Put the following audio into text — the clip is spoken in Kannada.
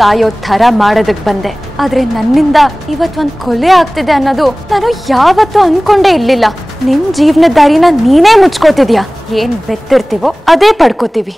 ಸಾಯೋ ಥರ ಮಾಡೋದಕ್ಕೆ ಬಂದೆ. ಆದ್ರೆ ನನ್ನಿಂದ ಇವತ್ ಒಂದ್ ಕೊಲೆ ಆಗ್ತಿದೆ ಅನ್ನೋದು ನಾನು ಯಾವತ್ತೂ ಅನ್ಕೊಂಡೇ ಇರ್ಲಿಲ್ಲ. ನಿನ್ನ ಜೀವನದ ದಾರಿನ ನೀನೇ ಮುಚ್ಕೋತಿದ್ಯಾ? ಏನು ಬೆತ್ತಿರ್ತೀವೋ ಅದೇ ಪಡ್ಕೋತೀವಿ.